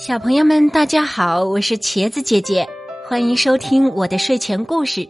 小朋友们，大家好，我是茄子姐姐，欢迎收听我的睡前故事。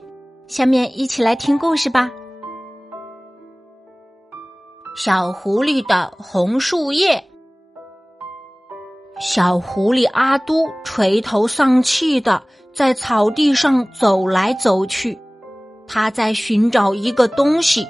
下面一起来听故事吧。小狐狸的红树叶。小狐狸阿都垂头丧气的在草地上走来走去，他在寻找一个东西，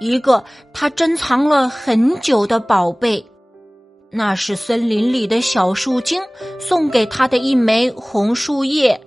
一个他珍藏了很久的宝贝。那是森林里的小树精送给他的一枚红树叶。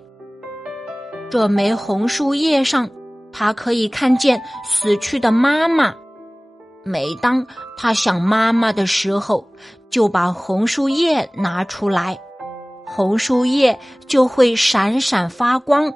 这枚红树叶上，他可以看见死去的妈妈。每当他想妈妈的时候，就把红树叶拿出来，红树叶就会闪闪发光。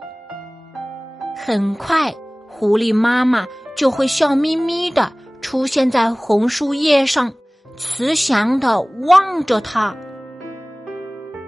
很快，狐狸妈妈就会笑眯眯的出现在红树叶上。慈祥的望着他，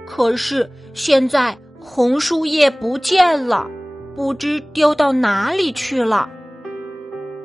可是现在红树叶不见了，不知丢到哪里去了。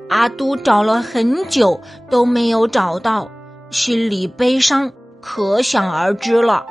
阿都找了很久都没有找到，心里悲伤可想而知了。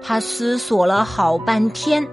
他思索了好半天，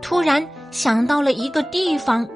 突然想到了一个地方，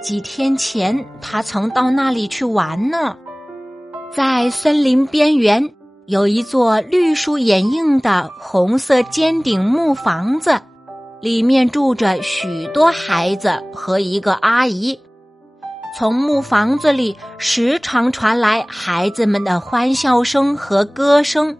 几天前他曾到那里去玩呢，在森林边缘。有一座绿树掩映的红色尖顶木房子，里面住着许多孩子和一个阿姨。从木房子里时常传来孩子们的欢笑声和歌声，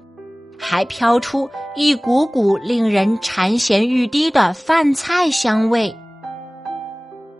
还飘出一股股令人馋涎欲滴的饭菜香味。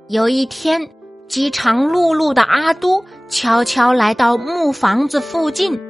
有一天，饥肠辘辘的阿都悄悄来到木房子附近。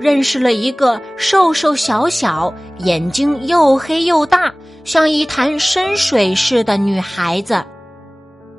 认识了一个瘦瘦小小、眼睛又黑又大、像一潭深水似的女孩子。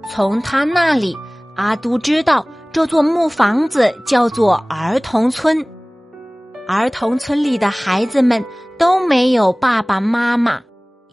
从她那里，阿都知道这座木房子叫做儿童村。儿童村里的孩子们都没有爸爸妈妈，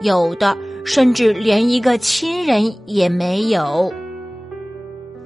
有的甚至连一个亲人也没有。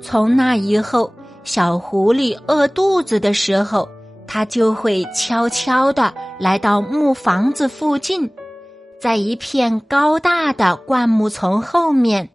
从那以后，小狐狸饿肚子的时候。他就会悄悄地来到木房子附近，在一片高大的灌木丛后面，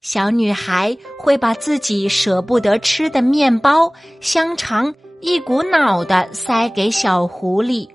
小女孩会把自己舍不得吃的面包、香肠一股脑的塞给小狐狸，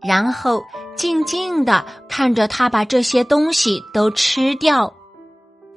然后静静的看着他把这些东西都吃掉。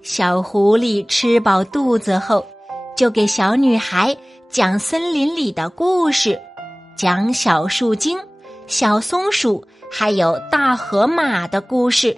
小狐狸吃饱肚子后，就给小女孩。讲森林里的故事，讲小树精、小松鼠，还有大河马的故事。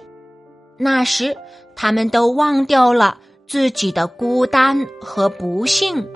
那时，他们都忘掉了自己的孤单和不幸。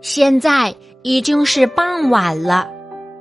现在已经是傍晚了，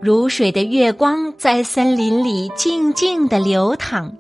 如水的月光在森林里静静的流淌，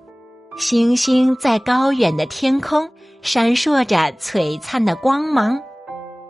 星星在高远的天空闪烁着璀璨的光芒。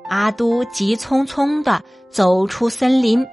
阿都急匆匆地走出森林，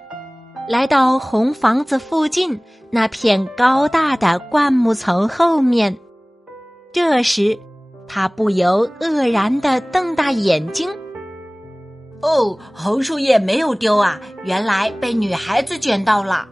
来到红房子附近那片高大的灌木丛后面。这时，他不由愕然地瞪大眼睛：“哦，红树叶没有丢啊，原来被女孩子捡到了。”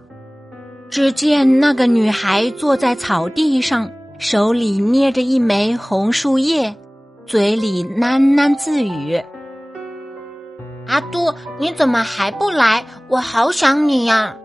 只见那个女孩坐在草地上，手里捏着一枚红树叶，嘴里喃喃自语。阿都，你怎么还不来？我好想你呀！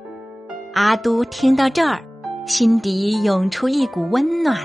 阿都听到这儿，心底涌出一股温暖。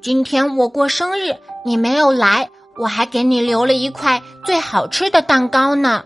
今天我过生日，你没有来，我还给你留了一块最好吃的蛋糕呢。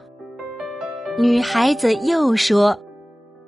女孩子又说：“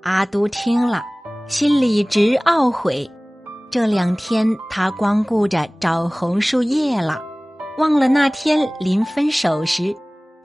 阿都听了，心里直懊悔。这两天他光顾着找红树叶了，忘了那天临分手时。”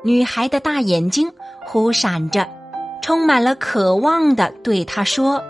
女孩的大眼睛忽闪着，充满了渴望的对他说：“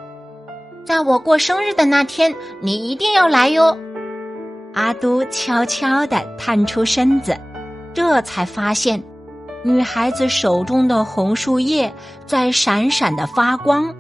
在我过生日的那天，你一定要来哟。”阿都悄悄地探出身子，这才发现，女孩子手中的红树叶在闪闪的发光，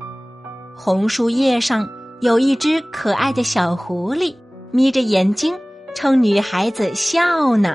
红树叶上有一只可爱的小狐狸，眯着眼睛冲女孩子笑呢。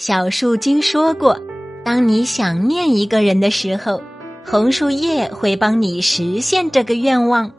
小树精说过：“当你想念一个人的时候，红树叶会帮你实现这个愿望。”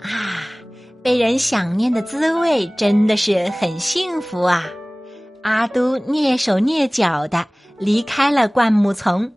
啊，被人想念的滋味真的是很幸福啊！阿都蹑手蹑脚的离开了灌木丛，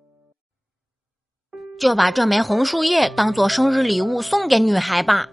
就把这枚红树叶当做生日礼物送给女孩吧。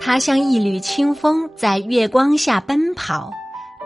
他像一缕清风在月光下奔跑，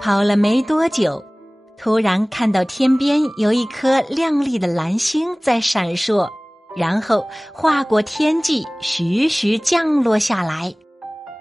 跑了没多久，突然看到天边有一颗亮丽的蓝星在闪烁。然后划过天际，徐徐降落下来，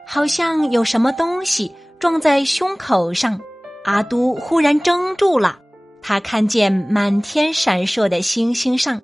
好像有什么东西撞在胸口上。阿都忽然怔住了，他看见满天闪烁的星星上，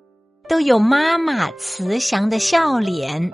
都有妈妈慈祥的笑脸。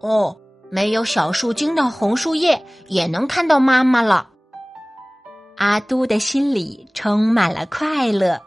哦，没有小树精的红树叶也能看到妈妈了。阿都的心里充满了快乐。